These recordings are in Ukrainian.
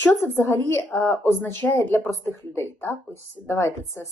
Що це взагалі е, означає для простих людей? Так? Ось давайте це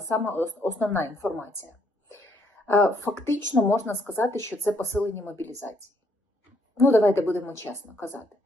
саме основна інформація. Е, Фактично можна сказати, що це посилення мобілізації. Ну, давайте будемо чесно казати.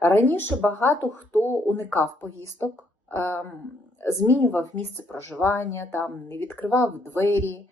Раніше багато хто уникав повісток, ем, змінював місце проживання, там, не відкривав двері.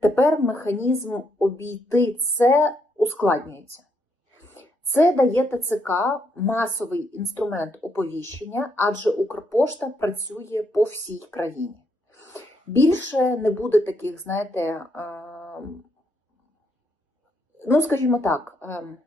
Тепер механізм обійти це ускладнюється. Це дає ТЦК масовий інструмент оповіщення, адже Укрпошта працює по всій країні. Більше не буде таких, знаєте, ем, ну, скажімо так, ем,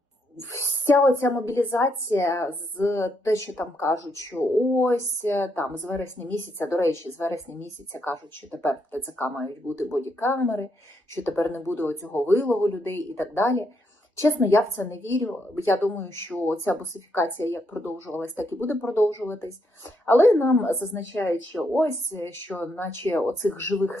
вся оця мобілізація з те, що там кажуть, що ось е, там з вересня місяця, до речі, з вересня місяця кажуть, що тепер ТЦК мають бути бодікамери, що тепер не буде оцього вилову людей і так далі. Чесно, я в це не вірю. Я думаю, що ця босифікація як продовжувалась, так і буде продовжуватись. Але нам зазначають, що ось що, наче оцих живих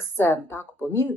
сцен так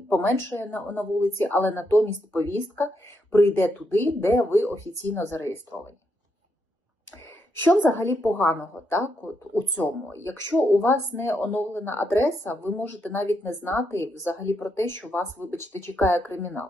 поменшує на, на вулиці, але натомість повістка прийде туди, де ви офіційно зареєстровані. Що взагалі поганого так, от у цьому? Якщо у вас не оновлена адреса, ви можете навіть не знати взагалі про те, що вас, вибачте, чекає кримінал.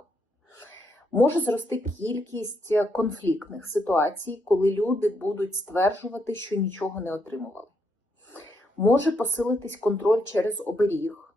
Може зрости кількість конфліктних ситуацій, коли люди будуть стверджувати, що нічого не отримували. Може посилитись контроль через оберіг,